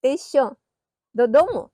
Ти що? Додому?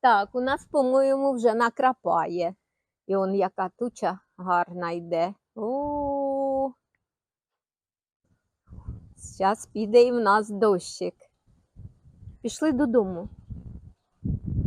Так, у нас, по-моєму, вже накрапає. І он яка туча гарна йде. О. Зараз піде і в нас дощик. Пішли додому.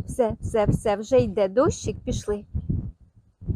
Все, все, все, вже йде дощик, пішли.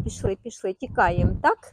Пішли, пішли, тікаємо, так?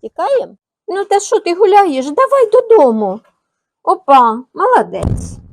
Тікаємо? Ну, та що ти гуляєш? Давай додому. Опа, молодець.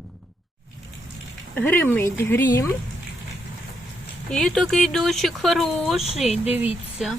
Гримить грім. І такий дощик хороший, дивіться.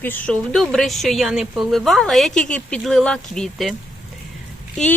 Пішов. Добре, що я не поливала, я тільки підлила квіти. І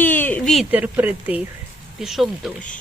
вітер притих. Пішов дощ.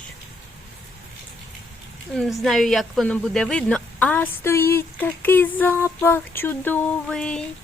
Знаю, як воно буде видно, а стоїть такий запах чудовий.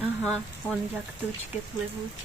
Ага, вон як тучки пливуть.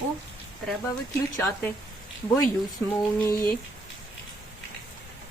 О, треба виключати. Боюсь молнії.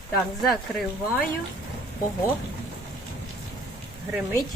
Так, закриваю. Ого. Гримить.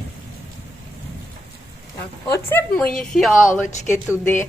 Так, оце б мої фіалочки туди.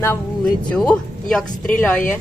На вулицю. Як стріляє.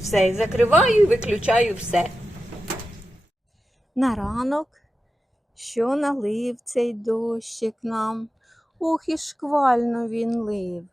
Все, закриваю і виключаю все. На ранок, що налив цей дощик нам. Ох, і шквально він лив.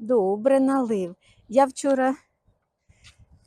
Добре налив. Я вчора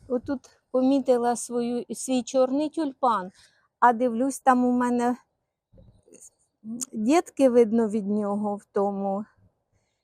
отут помітила свою, свій чорний тюльпан, а дивлюсь, там у мене дітки видно від нього в тому.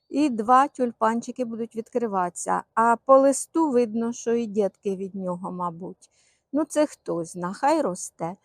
І два тюльпанчики будуть відкриватися. А по листу видно, що і дітки від нього, мабуть. Ну, це хтось зна, хай росте.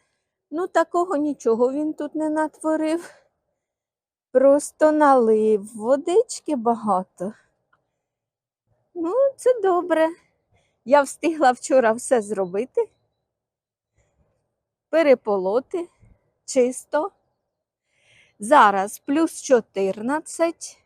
Ну, такого нічого він тут не натворив. Просто налив водички багато. Ну, це добре. Я встигла вчора все зробити, переполоти чисто. Зараз плюс 14.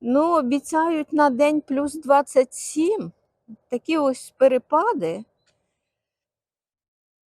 Ну, обіцяють на день плюс 27. Такі ось перепади.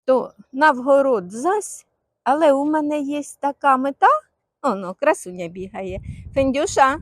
То навгород зась, але у мене є така мета. Оно, красуня бігає. Фендюша,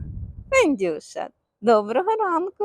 Фендюша, доброго ранку.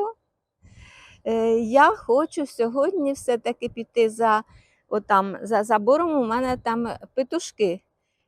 Е, я хочу сьогодні все-таки піти за, отам, за забором. У мене там петушки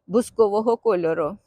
бускового кольору.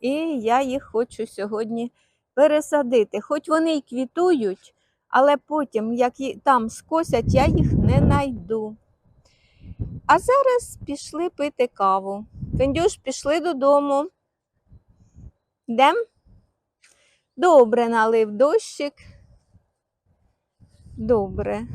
І я їх хочу сьогодні пересадити. Хоч вони й квітують, але потім, як там скосять, я їх не знайду. А зараз пішли пити каву. Фендюш, пішли додому. Йдем? Добре налив дощик. Добре.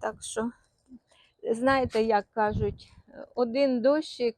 Так що, знаєте, як кажуть, один дощик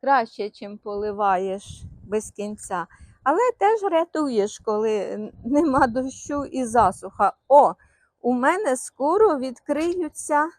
краще, чим поливаєш без кінця. Але теж рятуєш, коли нема дощу і засуха. О, у мене скоро відкриються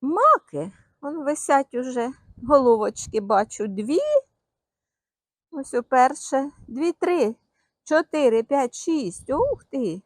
маки. Вон висять уже головочки, бачу, дві. Ось уперше, дві, три, чотири, п'ять, шість. Ух ти!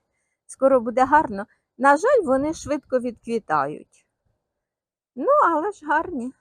Скоро буде гарно. На жаль, вони швидко відквітають. Ну, але ж гарні.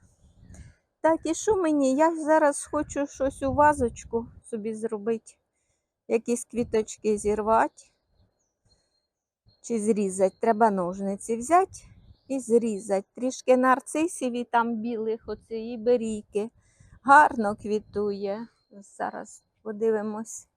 Так, і що мені? Я зараз хочу щось у вазочку собі зробити. Якісь квіточки зірвати чи зрізати. Треба ножниці взяти і зрізати. Трішки нарцисів і там білих, оцієї берійки. Гарно квітує. Зараз подивимось.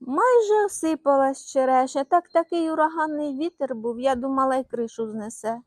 Майже осипалась черешня. Так такий ураганний вітер був. Я думала, й кришу знесе.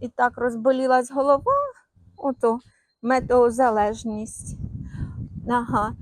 І так розболілась голова, ото метеозалежність. Ага.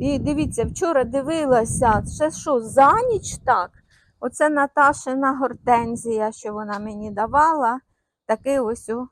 І дивіться, вчора дивилася, ще що, за ніч так. Оце Наташина гортензія, що вона мені давала. Таки ось о,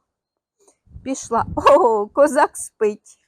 пішла. О, козак спить.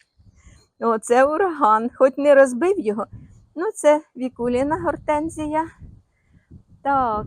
Оце ураган, хоч не розбив його. Ну, це Вікуліна гортензія. Так.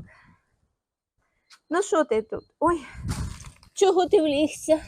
Ну, що ти тут? Ой, чого ти влігся?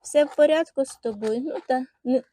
Все в порядку з тобою? Ну, та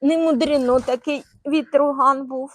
не мудрено, такий вітруган був.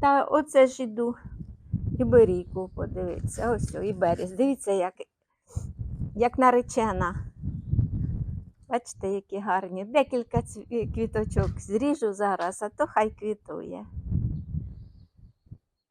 Та оце ж іду. І берійку подивитися. Ось і берез. Дивіться, як, як наречена. Бачите, які гарні. Декілька квіточок зріжу зараз, а то хай квітує.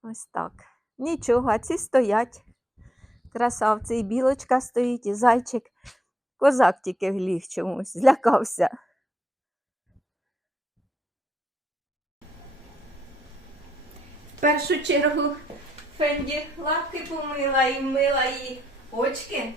Ось так. Нічого, а ці стоять. Красавці, і білочка стоїть, і зайчик. Козак тільки гліг чомусь, злякався. В першу чергу Фенді лапки помила і вмила їй очки.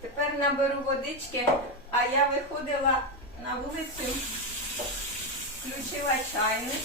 Тепер наберу водички, а я виходила на вулицю, включила чайник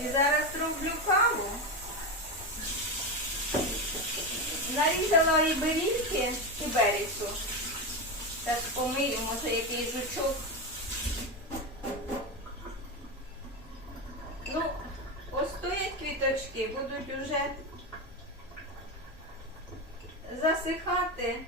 і зараз роблю каву. Нарізала і берізки, і берізку. Теж помию, може якийсь жучок. Ну, постоять квіточки, будуть уже засихати.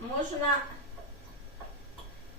Можна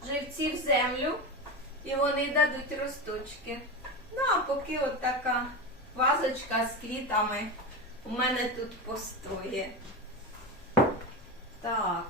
живці в землю і вони дадуть росточки. Ну, а поки от така вазочка з квітами у мене тут постоє. Так.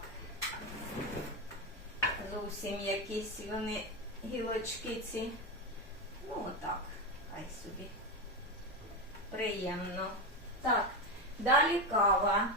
Зовсім якісь вони гілочки ці. Ну, отак, хай собі. Приємно. Так, далі кава.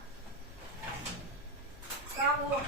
Каву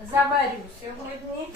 заварю сьогодні.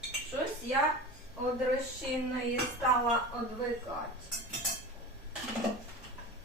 Щось я від розчинної стала одвикати.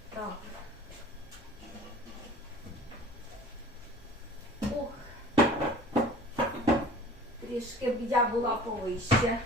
Так. Ух. Трішки б я була повище.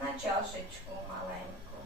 На чашечку маленьку.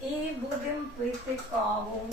І будемо пити каву.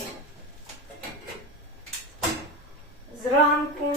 Зранку.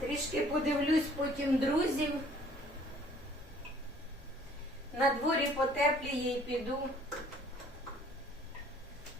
Трішки подивлюсь потім друзів. На дворі потепліє і піду.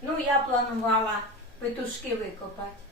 Ну, я планувала петушки викопати.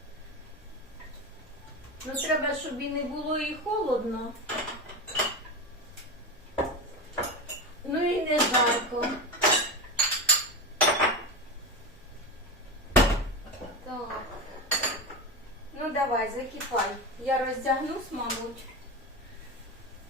Ну, треба, щоб і не було і холодно. Ну і не жарко. Так. Ну давай, закипай. Я роздягнусь, мабуть,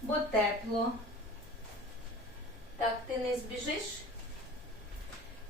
бо тепло. Так, ти не збіжиш?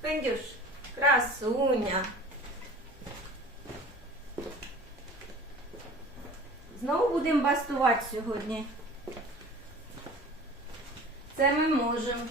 Пендюш, красуня. Знову будемо бастувати сьогодні. Це ми можемо.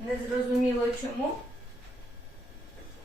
Не зрозуміло чому.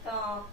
Так.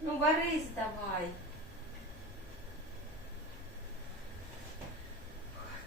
Ну, варись давай.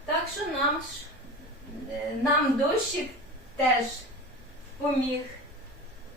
Так що нам е, нам дощик теж поміг.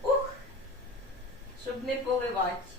Ух, щоб не поливати.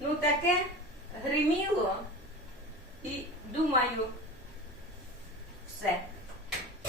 Ну, таке гриміло і думаю, все.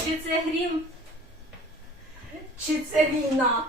Чи це грім, чи це війна?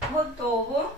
Готово.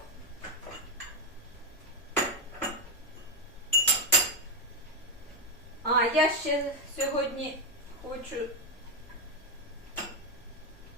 А, я ще сьогодні хочу.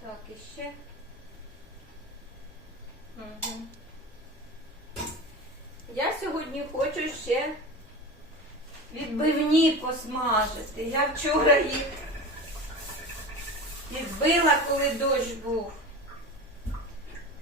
Так, іще. Угу. Я сьогодні хочу ще відбивні посмажити. Я вчора їх відбила, коли дощ був.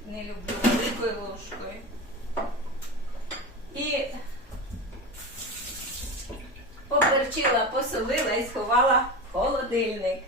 Не люблю великою ложкою. І поперчила, посолила і сховала в холодильник.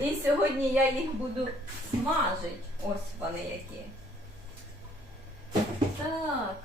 І сьогодні я їх буду смажити. Ось вони які. Так,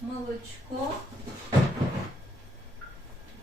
молочко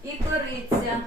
і кориця.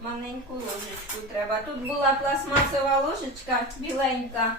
Маленьку ложечку треба. Тут була пластмасова ложечка біленька.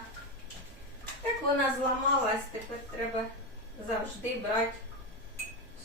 Як вона зламалась, тепер треба завжди брати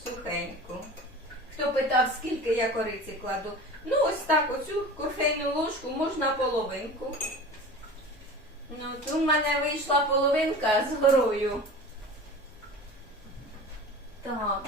сухеньку. Хто питав, скільки я кориці кладу? Ну, ось так, оцю кофейну ложку можна половинку. Ну, тут в мене вийшла половинка з горою. Так.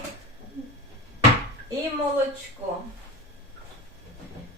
І молочко.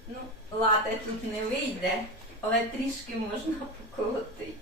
Ну, лате тут не вийде, але трішки можна поколотити.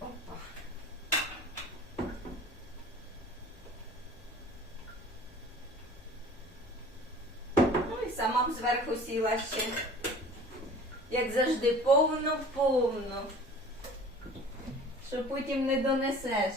Опа. Ну і сама б зверху сіла ще. Як завжди, повно-повно. Що потім не донесеш.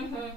Угу.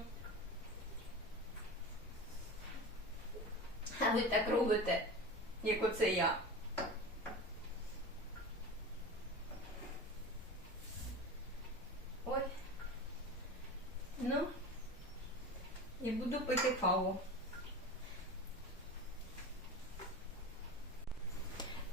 А ви так робите, як оце я. Ой. Ну, і буду пити каву.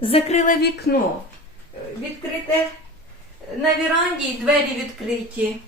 Закрила вікно. Відкрите на віранді і двері відкриті.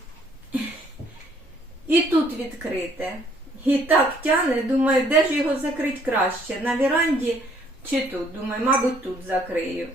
І тут відкрите. І так тяне, думаю, де ж його закрити краще? На віранді чи тут? Думаю, мабуть, тут закрию.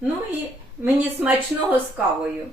Ну і мені смачного з кавою.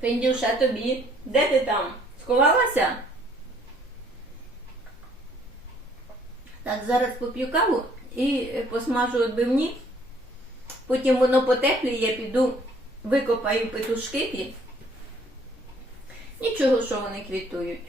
Пендюша, тобі. Де ти там? Сховалася? Так, зараз поп'ю каву і е, посмажу відбивні. Потім воно потепліє, я піду викопаю петушки. Нічого, що вони квітують.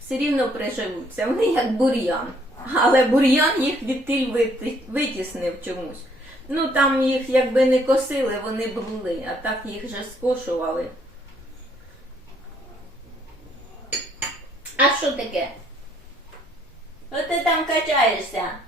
Все рівно приживуться. Вони як бур'ян. Але бур'ян їх відтиль вити- витіснив чомусь. Ну там їх якби не косили, вони б були, а так їх же скошували. А що таке? От ти там качаєшся.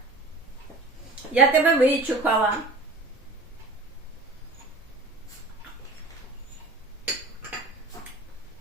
Я тебе вичухала.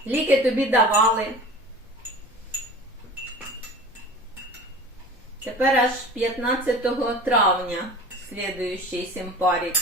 Ліки тобі давали. Тепер аж 15 травня слідуючий симпарік.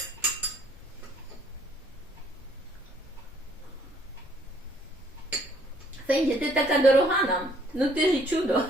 Фенді, ти така дорога нам. Ну ти ж чудо.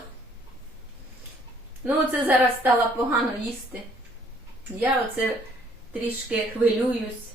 Ну, оце зараз стало погано їсти. Я оце трішки хвилююсь.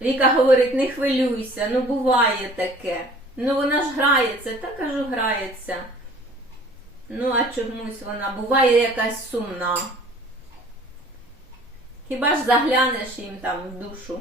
Віка говорить, не хвилюйся, ну буває таке. Ну вона ж грається, та кажу, грається. Ну, а чомусь вона буває якась сумна. Хіба ж заглянеш їм там в душу?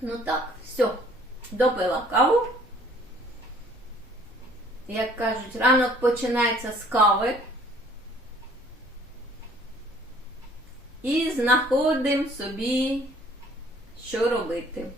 Ну так, все, допила каву. Як кажуть, ранок починається з кави. І знаходимо собі, що робити.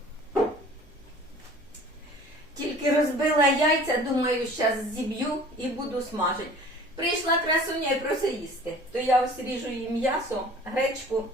Тільки розбила яйця, думаю, зараз зіб'ю і буду смажити. Прийшла красуня і просить їсти. То я ось ріжу їй м'ясо, гречку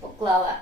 поклала.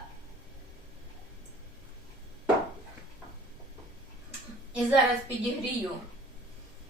І зараз підігрію.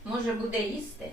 Може буде їсти.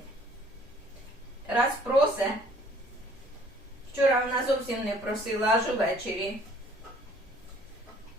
Раз просе. Вчора вона зовсім не просила, аж увечері.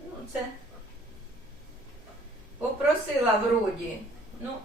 Ну, це попросила вроді. Ну,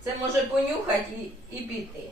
це може понюхати і, і піти.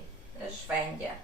Фендя.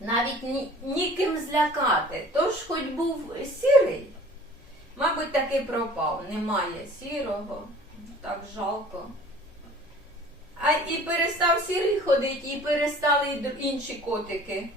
Навіть ні, ніким злякати. Тож хоч був сірий, мабуть, таки пропав. Немає сірого. Так жалко. А і перестав сірий ходити, і перестали інші котики.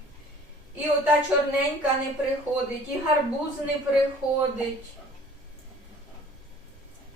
І ота чорненька не приходить, і гарбуз не приходить.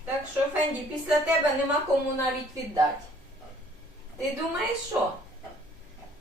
Так що, Фенді, після тебе нема кому навіть віддати. Ти думаєш, що?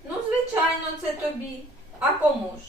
Ну, звичайно, це тобі. А кому ж?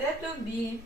Це тобі.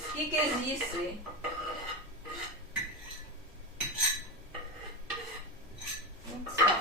Скільки з'їси? Оце.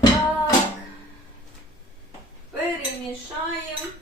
Так. Перемішаємо.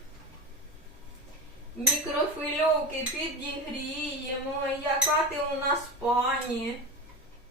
Мікрофильовки підігріємо. Яка ти у нас пані?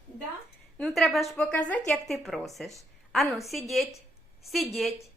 Да? Ну, треба ж показати, як ти просиш. Ану, сидіть, сидіть,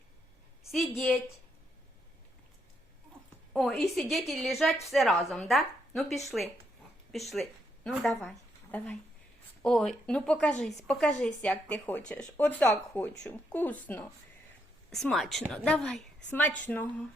сидіть. О, і сидіть і лежать все разом, да? Ну, пішли, пішли. Ну, давай, давай. Ой, ну покажись, покажись, як ти хочеш. Отак хочу, вкусно. Смачно, давай, смачного.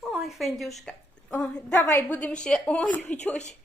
Ой, Фендюшка. Ой, давай будемо ще. Ой-ой-ой.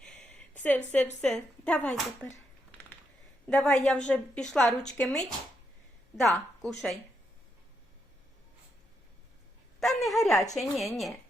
Все, все, все. Давай тепер. Давай, я вже пішла ручки мить. Да, кушай. Та не гаряче, ні, ні.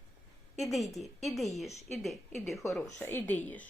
Іди, іди, іди їж, іди, іди, хороша, іди їж.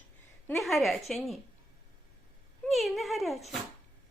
Не гаряче, ні. Ні, не гаряче.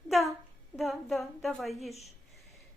Да, да, да, давай їж.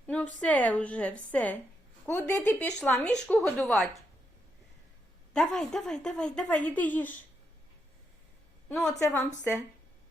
Ну все уже, все. Куди ти пішла? Мішку годувати? Давай, давай, давай, давай, іди їж. Ну, оце вам все.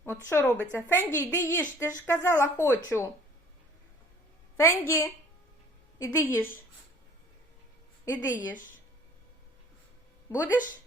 От що робиться? Фенді, йди їж, ти ж казала хочу. Фенді, іди їж. Іди їж. Будеш?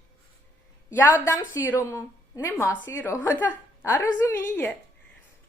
Я віддам сірому. Нема сірого, да? а розуміє.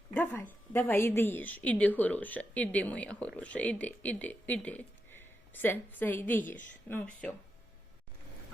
Давай, давай, іди їж, іди хороша, іди, моя хороша, іди, іди, іди. Все, все, іди їж. Ну все.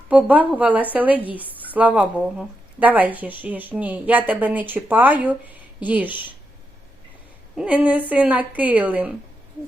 Побалувалася, але їсть, слава Богу. Давай їж, їж. Ні, я тебе не чіпаю, їж. Не неси на килим.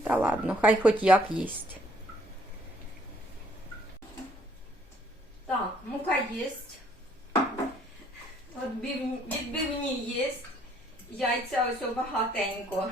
Та ладно, хай хоч як їсть. Так, мука єсть. Відбивні, відбивні єсть. Яйця ось багатенько.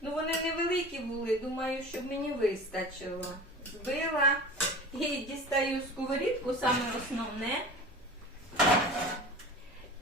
Ну, вони невеликі були, думаю, щоб мені вистачило. Збила і дістаю сковорідку, саме основне.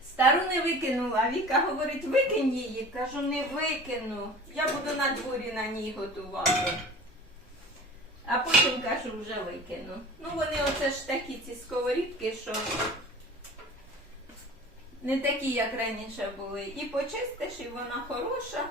Стару не викинула. Віка говорить, викинь її. Кажу, не викину. Я буду на дворі на ній готувати. А потім кажу, вже викину. Ну, вони оце ж такі ці сковорідки, що не такі, як раніше були. І почистиш, і вона хороша.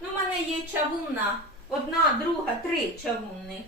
Ну, в мене є чавунна. Одна, друга, три чавунних.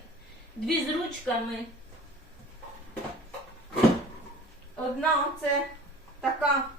Дві з ручками. Одна оце така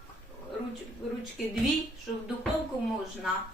руч, ручки дві, що в духовку можна.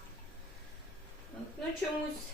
Ну, чомусь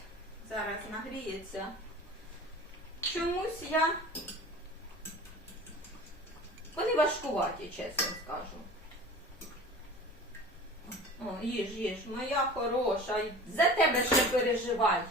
зараз нагріється. Чомусь я. Вони важкуваті, чесно скажу. О, їж, їж, моя хороша. За тебе ще переживай.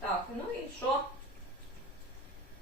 Так, ну і що?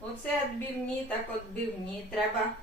Оце відбивні, так відбивні. Треба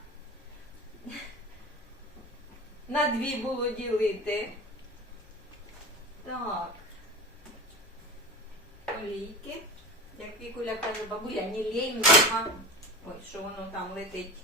на дві було ділити. Так. Олійки. Як Вікуля каже, бабуля, не лей мама. Ой, що воно там летить.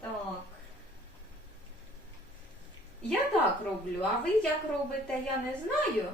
Так. Я так роблю, а ви як робите, я не знаю.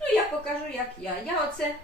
Ну, я покажу, як я. Я оце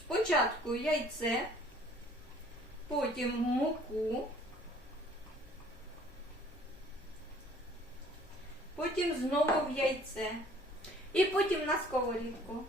спочатку яйце, потім муку, потім знову в яйце. І потім на сковорідку.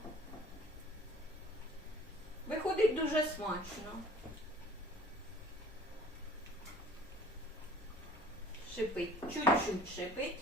Виходить дуже смачно. Шипить, чуть-чуть шипить.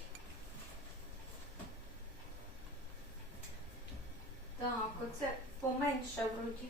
Так, оце поменше вроді.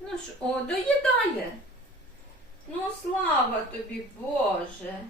Ну ж, о, доїдає. Ну, слава тобі, Боже.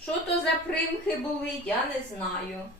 Що то за примхи були, я не знаю.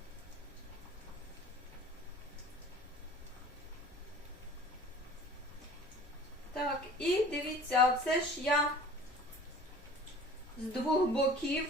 Так, і дивіться, оце ж я з двох боків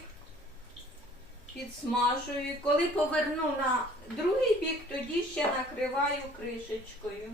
підсмажую. Коли поверну на другий бік, тоді ще накриваю кришечкою.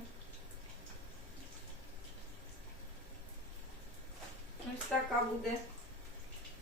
Ось така буде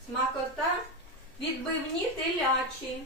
смакота. Відбивні телячі.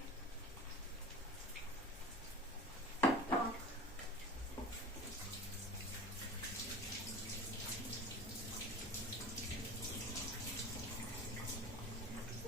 Так.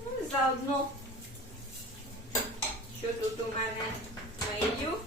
Ну і заодно, що тут у мене мию,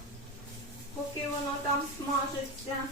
поки воно там смажиться.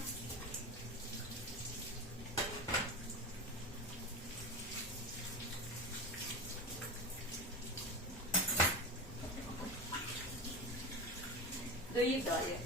доїдає.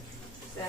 Все.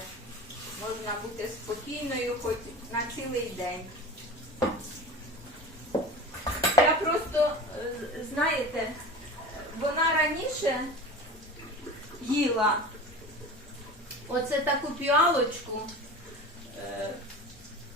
Можна бути спокійною хоч на цілий день. Я просто, е, знаєте, вона раніше їла оце таку піалочку. е,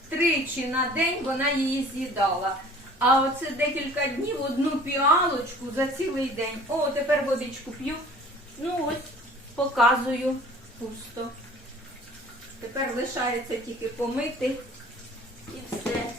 Тричі на день вона її з'їдала. А оце декілька днів одну піалочку за цілий день. О, тепер водичку п'ю. Ну ось, показую пусто. Тепер лишається тільки помити і все.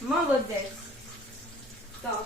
Молодець. Так.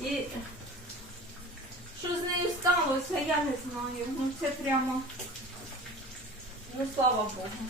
І що з нею сталося, я не знаю. Ну це прямо. Ну, слава Богу.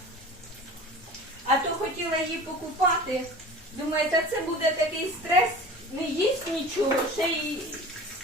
А то хотіла її покупати. Думаю, та це буде такий стрес, не їсть нічого, ще й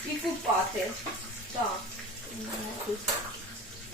і купати. Так,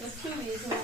оцю візьму.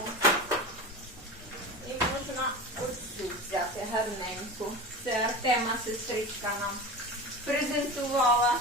І можна оцю взяти гарненьку. Це Артема сестричка нам презентувала.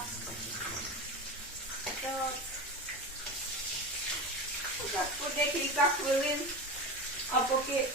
Так. Так, по декілька хвилин, а поки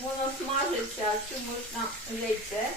воно смажиться, а цю можна яйце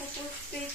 опустити.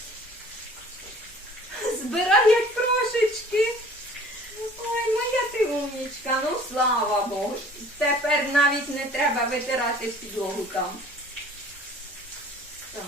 Збирай як крошечки. Ой, моя ти умнічка, ну слава Богу. Тепер навіть не треба витирати підлогу там. Так.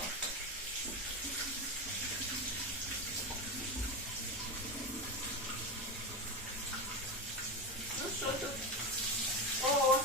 Ну що тут? О!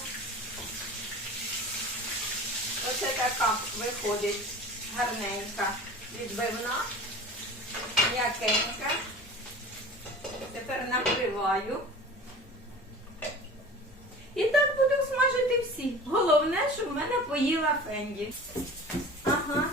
Оце така виходить гарненька відбивна, м'якенька. Тепер накриваю. І так буду смажити всі. Головне, щоб в мене поїла Фенді. Ага.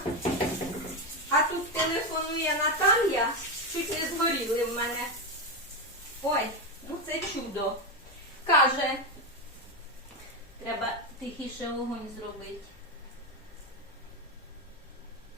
А тут телефонує Наталія. Чуть не згоріли в мене. Ой, ну це чудо. Каже, треба тихіше вогонь зробити.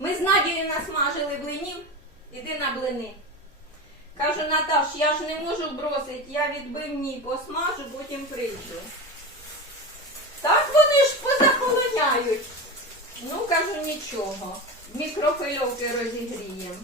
Ми з Надією насмажили блинів, іди на блини. Кажу, Наташ, я ж не можу бросити, я відбивні посмажу, потім прийду. Так вони ж позахолоняють. Ну, кажу, нічого. Мікрохвильовки розігріємо.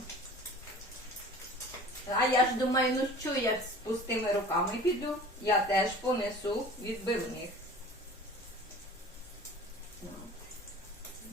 А я ж думаю, ну що я з пустими руками піду, я теж понесу відбивних.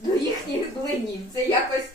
До їхніх блинів. Це якось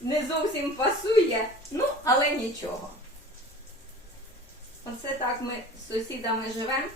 не зовсім пасує, ну, але нічого. Оце так ми з сусідами живемо.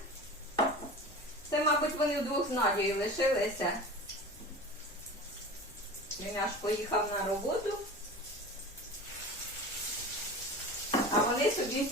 Це, мабуть, вони вдвох з Надією лишилися. Він аж поїхав на роботу. А вони собі,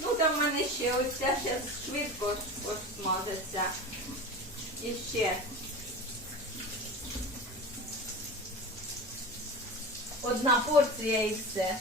ну там в мене ще ось ця ще швидко посмажиться. І ще. Одна порція і все.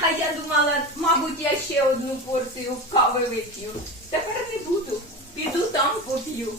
А я думала, мабуть, я ще одну порцію кави вип'ю. Тепер не буду. Піду там поп'ю.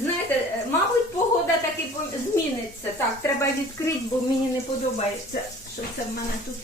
Знаєте, мабуть, погода таки зміниться. Так, треба відкрити, бо мені не подобається, що це в мене тут.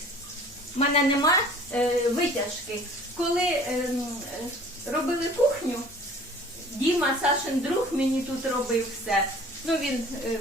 У мене нема е, витяжки. Коли е, робили кухню, Діма, Сашин друг, мені тут робив все. Ну, він е,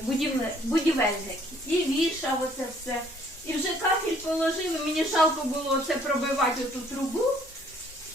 будівельник. І вішав оце все. І вже кафель положив, мені жалко було це пробивати оту трубу.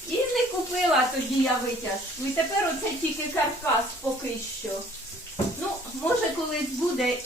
І не купила тоді я витяжку. І тепер оце тільки каркас поки що. Ну, може колись буде.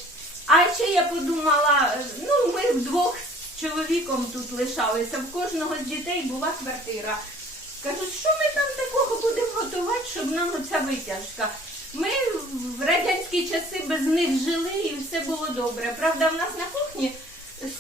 А ще я подумала, е, ну ми вдвох з чоловіком тут лишалися. В кожного з дітей була квартира. Кажу, що ми там такого будемо готувати, щоб нам оця витяжка. Ми в радянські часи без них жили і все було добре. Правда, в нас на кухні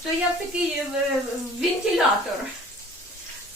стояв такий е, вентилятор.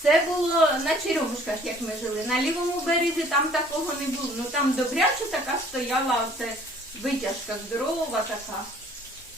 Це було на Черемушках, як ми жили. На лівому березі там такого не було. Ну там добряче така стояла оце витяжка здорова така.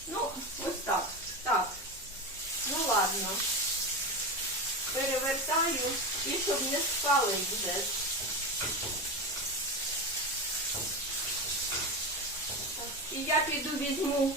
Ну, ось так. Так. Ну ладно. Перевертаю і щоб не спали вже. І я піду візьму,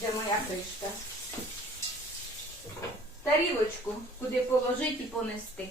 де моя кришка. тарілочку, куди положити і понести.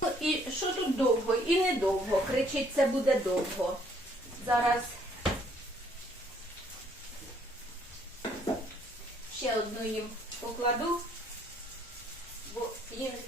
Ну, і що тут довго? І недовго. Кричить, це буде довго. Зараз ще одну їм покладу, бо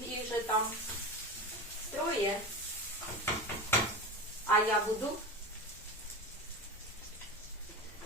їх же там троє, а я буду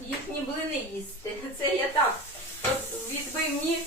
їхні блини їсти. Це я так от відбивні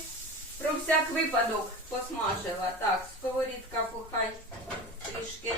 про всяк випадок посмажила. Так, сковорідка пухай трішки.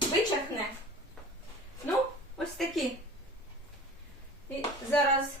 Вичахне. Ну, ось такі. І зараз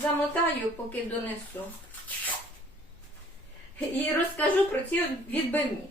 замотаю, поки донесу. І розкажу про ці відбивні.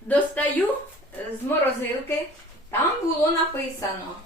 Достаю е, з морозилки. Там було написано.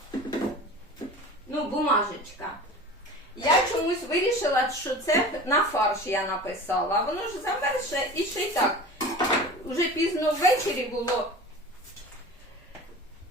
Ну, бумажечка. Я чомусь вирішила, що це на фарш я написала. Воно ж замерше і ще й так. Уже пізно ввечері було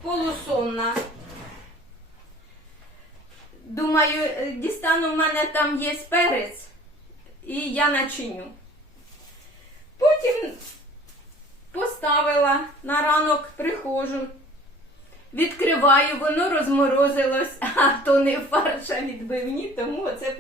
полусонна. Думаю, е, дістану в мене там є перець, і я начиню. Потім поставила на ранок, приходжу, відкриваю, воно розморозилось, а то не фарш, а відбивні, тому оце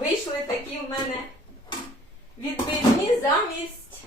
вийшли такі в мене відбивні замість.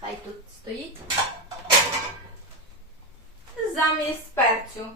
Хай тут стоїть. Замість перцю.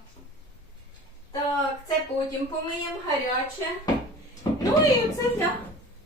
Так, це потім помиємо гаряче. Ну і оце я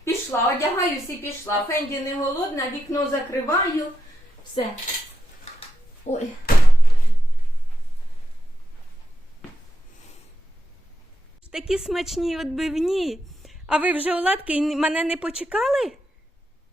пішла, одягаюсь і пішла. Фенді не голодна, вікно закриваю. Все. Ой. Такі смачні відбивні. А ви вже оладки мене не почекали?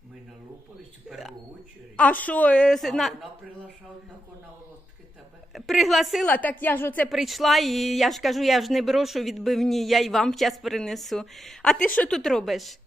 Ми налупались у першу очередь. А що, е, А на... вона приглашала на володки тебе. пригласила, так я ж оце прийшла і я ж кажу, я ж не брошу відбивні, я й вам час принесу. А ти що тут робиш?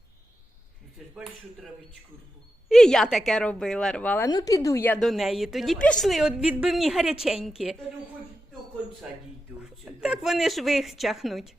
Ну, Ти ж бачиш, що травичку рву. І я таке робила, рвала. Ну піду я до неї. Тоді Давай. пішли, от відбивні гаряченькі. Та ну хоч до кінця дійду. Так вони ж вичахнуть.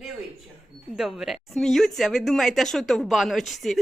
Не витягну. Добре. Сміються, ви думаєте, що то в баночці.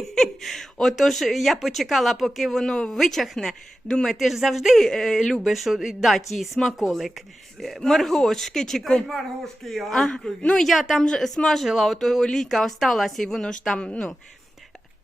Отож, я почекала, поки воно вичахне. Думаю, ти ж завжди е, любиш о, дати їй смаколик. Е, Моргошки чи ком. Маргошки і А, Айкові. ну я там ж смажила, от олійка осталась, і воно ж там, ну.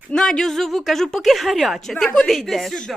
Надю зову, кажу, поки гаряче. Ти Надя, куди йди йдеш? сюди.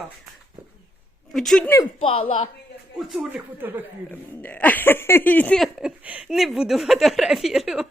Чуть не впала. Оцю не фотографіруй. Не буду фотографувати.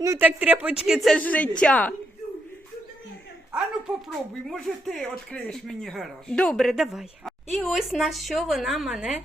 Ну так тряпочки це ж життя. А ну попробуй, може ти відкриєш мені гараж. Добре, давай. І ось на що вона мене.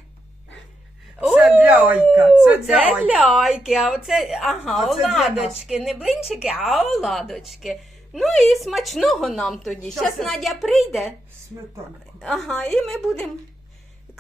Це ляйка, це Це ляйка. ляйки, а оце, ага, А це для оладочки. Не блинчики, а оладочки. Ну і смачного нам тоді. Щас я- Надя прийде. Сметанку. Ага, і ми будемо.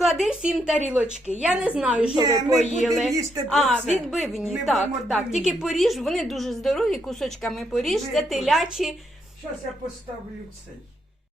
Клади всім тарілочки. Я не знаю, що Ні, ви ми поїли. будемо їсти а, відбивні, Ми так, будемо так. відбивні. Тільки поріж, вони дуже здорові, кусочками поріж, Ми це телячі. Зараз я поставлю цей.